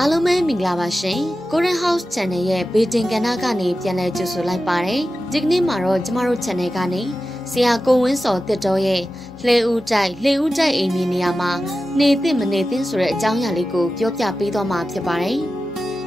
အားလုံးပဲမင်္ဂလာပါရှင် Korean House Channel ရဲ့ဘေတင်ကဏ္ဍကနေပြန်လည်ကြိုဆိုလိုက်ပါတယ်ဒီကနေ့မှာတော့ကျမတို့ channel ကနေဆရာကိုဝင်းစော်တစ်တော်ရဲ့လှေဦးတိုက်လှေဦးတိုက်အိမ်မြေနေရာမှာနေသင့်မနေသင့်ဆိုတဲ့အကြောင်းအရာလေးကိုပြောပြပေးသွားမှာဖြစ်ပါတယ်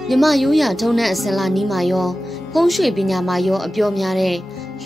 မြမရိုးရာထုံးတဲ့အစင်လာနီးမှာရောဖုံးရွှေပညာမှာရောအပြောများတဲ့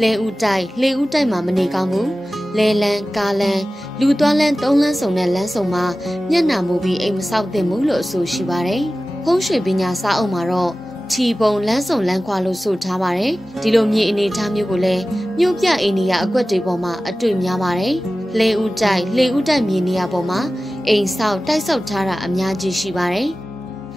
လှဲဦးတိုက်လှဲဦးတိုက်မှာမနေကောင်းဘူး လဲလန်းကားလန်းလူသွားလန်းသုံးလန်းစုံတဲ့လမ်းစုံမှာမျက်နှာမူပြီးအိမ်မဆောက်သင့်ဘူးလို့အဆိုရှိပါတယ်ဖုံးရွှေပညာစာအုပ်မှာတော့ချီပုံလမ်းစုံလမ်းခွာလို့ဆိုထားပါတယ်ဒီလိုမြေအနေထားမျိုးကိုလည်းမြို့ပြအိန္ဒိယအကွက်တွေပေါ်မှာအတွေ့များပါတယ်လေဦးတိုက်လေဦးတိုက်မြေနေရာပေါ်မှာအိမ်ဆောက်တိုက်ဆောက်ထားတာအများကြီးရှိပါတယ်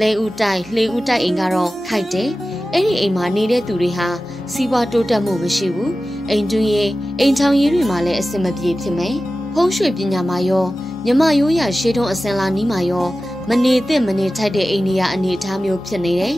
လေဦးတိုက်လေဦးတိုက်အိမ်ကတော့ခိုက်တယ် အဲ့ဒီအိမ်မှာနေတဲ့သူတွေဟာစီးပွားတိုးတက်မှုမရှိဘူးအိမ်တွင်းရေးအိမ်ထောင်ရေးတွေမှာလည်းအဆင်မပြေဖြစ်မယ်ဖုံးရွှေပညာမှာရောမြမရိုးရရှေးထုံးအစင်လာနီးမှာရောမနေသင့်မနေထိုက်တဲ့အိမ်နေရအနေအထားမျိုးဖြစ်နေတယ်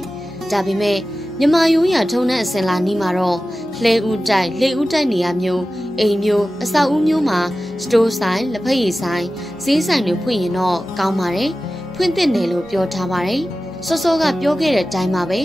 ဒါပေမဲ့မြမရိုးရထုံတဲ့အစင်လာနီးမှာတော့လှဲဦးတိုက်လှဲဦးတိုက်နေရမျိုးအိမ်မျိုးအဆောက်အဦမျိုးမှာစတိုးဆိုင်လက်ဖက်ရည်ဆိုင်ဈေးဆိုင်တွေဖွင့်ရင်တော့ကောင်းပါတယ်ဖွင့်သင့်တယ်လို့ပြောထားပါတယ် စောစောကပြောခဲ့တဲ့အတိုင်းပါပဲ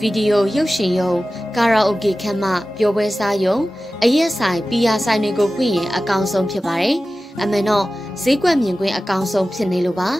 ဗီဒီယိုရုပ်ရှင်ရုံကာရာအိုကေခန်းမှပျော်ပွဲစားရုံအရက်ဆိုင်ပီယာဆိုင်တွေကိုဖွင့်ရင်အကောင်းဆုံးဖြစ်ပါတယ်အမှန်တော့ဈေးကွက်မြင်ကွင်းအကောင်းဆုံးဖြစ်နေလို့ပါ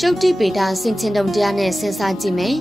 ရုပ်တိပေတာစင်ချင်းတုံတရားနဲ့စဉ်းစားကြည့်မယ်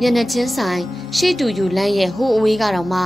မျက်နှာချင်းဆိုင်ရှေ့တူယူလမ်းရဲ့ဟိုးအဝေးကတော့မှ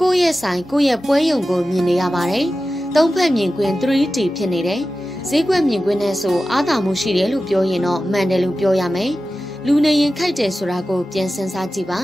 ကိုယ့်ရဲ့ဆိုင်ကိုယ့်ရဲ့ပွဲရုံကိုမြင်နေရပါတယ်သုံးဖက်မြင်ကွင်း 3D ဖြစ်နေတယ်ဈေးကွက်မြင်ကွင်းနဲ့ဆိုအားသာမှုရှိတယ်လို့ပြောရင်တော့မှန်တယ်လို့ပြောရမယ် လူနေရင်ခိုက်တယ်ဆိုတာကိုပြန်စဉ်းစားကြည့်ပါ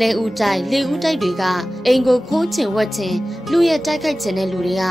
လဲဦးတိုက်လေဦးတိုက်တွေကအိမ်ကိုခိုးချင်ဝက်ချင်လူရဲ့တိုက်ခိုက်ချင်တဲ့လူတွေက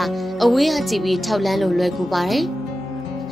အဝေးကကြည့်ပြီးထောက်လန်းလို့လွယ်ကူပါတယ်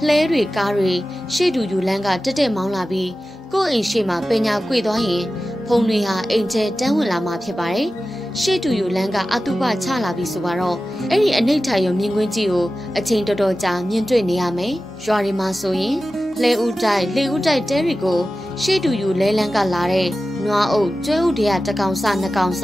လှဲတွေကားတွေရှေ့တူယူလန်းကတက်တက်မောင်းလာပြီးကိုယ့်အိမ်ရှေ့မှာပညာကွေသွားရင်ဖုံတွေဟာအိမ်ထဲတန်းဝင်လာမှာဖြစ်ပါတယ်ရှေ့တူယူလန်းကအတုပချလာပြီဆိုတော့အဲ့ဒီအနိဋ္ဌာယုံမြင်ကွင်းကြီးကိုအချိန်တော်တော်ကြာမြင်တွေ့နေရမယ်ရွာတွေမှာဆိုရင်လှဲဦးတိုက်လှေဦးတိုက်တဲတွေကို ရှေ့တူယူလဲလန်းကလာတဲ့နွားအုပ်ကျွဲဥတွေကတကောင်စနှစ်ကောင်စ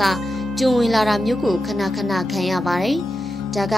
ကျုံဝင်လာတာမျိုးကိုခဏခဏခံရပါတယ်။ဒါက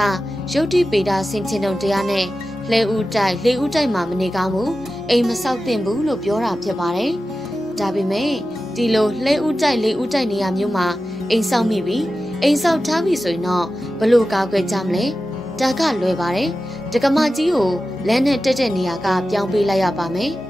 ရုတ်တိပေတာဆင်ချင်တုံတရားနဲ့လဲဦးတိုက်လေဦးတိုက်မှာမနေကောင်းဘူးအိမ်မဆောက်သင့်ဘူးလို့ပြောတာဖြစ်ပါတယ်။ဒါပေမဲ့ဒီလိုလဲဦးတိုက်လေဦးတိုက်နေရမျိုးမှာအိမ်ဆောက်မိပြီအိမ်ဆောက်ထားပြီဆိုရင်တော့ဘလို့ကာကွယ်ကြမလဲ။ဒါကလွယ်ပါတယ်။ဒကမကြီးကိုလမ်းနဲ့တက်တဲ့နေရာကပြောင်းပေးလိုက်ရပါမယ်။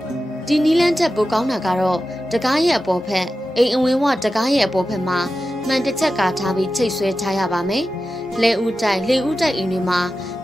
ဒီနီလန်းထက်ပိုကောင်းတာကတော့တကားရဲ့အပေါ်ဖက်အိမ်အဝင်းဝတကားရဲ့အပေါ်ဖက်မှာမှန်တစ်ချက်ကာထားပြီးချိတ်ဆွဲထားရပါမယ်။လဲဦးတိုက်လေဦးတိုက်အိမ်တွေမှာ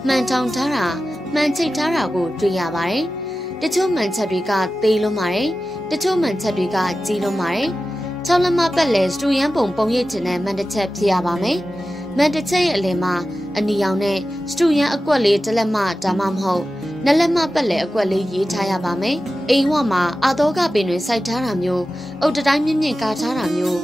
မှန်ထောင်ထားတာမှန်ချိတ်ထားတာကိုတွေ့ရပါတယ်။တချို့မှန်ချက်တွေကသေးလွန်းပါတယ်။တချို့မှန်ချက်တွေကကြီးလွန်းပါတယ်။၆လက်မပတ်လဲစတူရန်ပုံပုံရိပ်ချင်တဲ့မှန်တစ်ချက်ဖြစ်ရပါမယ်။မှန်တစ်ချက်ရဲ့အလယ်မှာအနီရောင်နဲ့စတူရန်အကွက်လေးတစ်လက်မဒါမှမဟုတ် နလက်မပက်လဲအကွက်လေးရေးထားရပါမယ်။အိမ်ဝမှာအာသောကပင်တွေစိုက်ထားတာမျိုးအုတ်တတိုင်းမြင့်မြင့်ကာထားတာမျိုး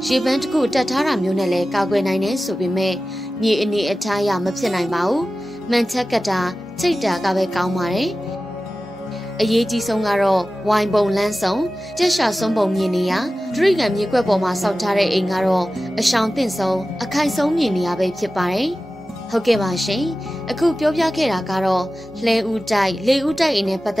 ရေပန်းတစ်ခုတက်ထားတာမျိုးနဲ့လည်းကာကွယ်နိုင်တယ်ဆိုပေမဲ့မြေအနေအထားအရမဖြစ်နိုင်ပါဘူး။မှန်ချက်ကတာချိတ်တာကပဲကောင်းပါတယ်။အရေးကြီးဆုံးကတော့ဝိုင်ပုံလန်းဆောင်ကြက်ရှာဆုံးပုံမြင်နေရဒရိကန်မြေကွက်ပေါ်မှာစောက်ထားတဲ့အိမ်ကတော့အရှောင်သင့်ဆုံးအခိုင်ဆုံးမြင်နေရပဲဖြစ်ပါတယ်။ ဟုတ်ကဲ့ပါရှင်အခုပြောပြခဲ့တာကတော့လှဲဦးတိုက်လေဦးတိုက်အိမ်နဲ့ပတ်သ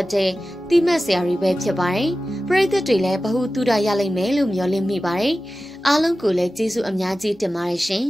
က်တဲ့တိမတ်ဆရာတွေပဲဖြစ်ပါတယ်ပရိသတ်တွေလည်းဘ ഹു တုဒရရလိမ့်မယ်လို့မျှော်လင့်မိပါတယ်အားလုံးကိုလည်းကျေးဇူးအများကြီးတင်ပါတယ်ရှင်